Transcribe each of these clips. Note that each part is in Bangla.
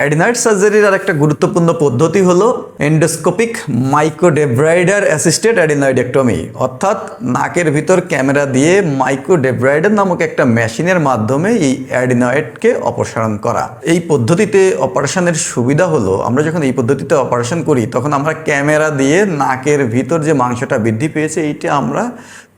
অ্যাডিনয়েড সার্জারির আর একটা গুরুত্বপূর্ণ পদ্ধতি হলো এন্ডোস্কোপিক মাইক্রোডেব্রাইডার অ্যাসিস্টেড অ্যাডিনয়েডেক্টমি অর্থাৎ নাকের ভিতর ক্যামেরা দিয়ে মাইক্রোডেব্রাইডার নামক একটা মেশিনের মাধ্যমে এই অ্যাডিনয়েডকে অপসারণ করা। এই পদ্ধতিতে অপারেশনের সুবিধা হলো, আমরা যখন এই পদ্ধতিতে অপারেশন করি, তখন আমরা ক্যামেরা দিয়ে নাকের ভিতর যে মাংসটা বৃদ্ধি পেয়েছে, এইটা আমরা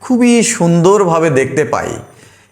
খুবই সুন্দরভাবে দেখতে পাই।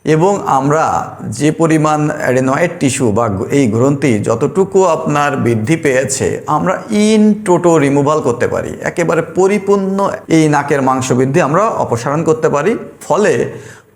এবং আমরা যে পরিমাণ অ্যাডেনয়েড টিস্যু বা এই গ্রন্থি যতটুকু আপনার বৃদ্ধি পেয়েছে, আমরা ইন টোটো রিমুভাল করতে পারি। একেবারে পরিপূর্ণ এই নাকের মাংস বৃদ্ধি আমরা অপসারণ করতে পারি। ফলে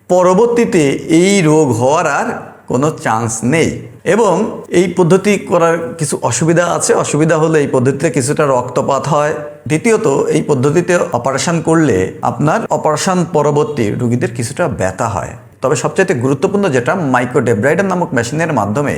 পরবর্তীতে এই রোগ হওয়ার আর কোনো চান্স নেই। এবং এই পদ্ধতি করার কিছু অসুবিধা আছে। অসুবিধা হলে এই পদ্ধতিতে কিছুটা রক্তপাত হয়। দ্বিতীয়ত, এই পদ্ধতিতে অপারেশন করলে আপনার অপারেশন পরবর্তী রুগীদের কিছুটা ব্যথা হয়। তবে সবচাইতে গুরুত্বপূর্ণ যেটা মাইক্রোডেব্রাইডার নামক মেশিনের মাধ্যমে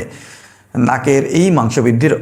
নাকের এই মাংসবৃদ্ধির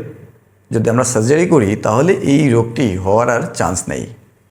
যদি আমরা সার্জারি করি, তাহলে এই রোগটি হওয়ার আর চান্স নেই।